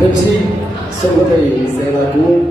வெற்றி சொல்வதை செயலாக்குவோம்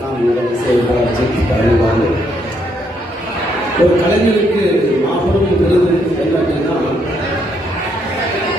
நாம் உங்கள் செயல்பாடு பழனிவாங்க ஒரு கலைஞருக்கு மாபெரும் விருது என்ன அப்படின்னா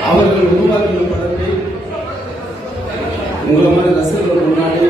அவர்கள் உருவாக்கிய படத்தை உங்களை மாதிரி ரசிகர்கள் முன்னாடி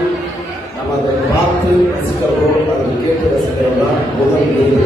நம்ம அதை பார்த்து ரசிக்கிறதோ அதை கேட்டு ரசிக்கிறதோ தான் முதல் விருது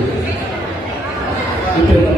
இப்போ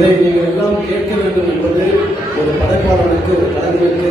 இதை நீங்கள் எல்லாம் கேட்க வேண்டும் என்பது ஒரு படைப்பாளனுக்கு ஒரு கலைஞருக்கு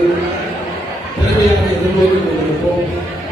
திறமையாக எதிர்நோக்கி கொண்டிருப்போம்.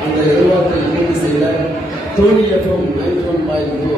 அந்த எதிர்பார்ப்பை பூர்த்தி செய்ய தோனி எஃப்எம் நைன் ஒன் பாய் டூ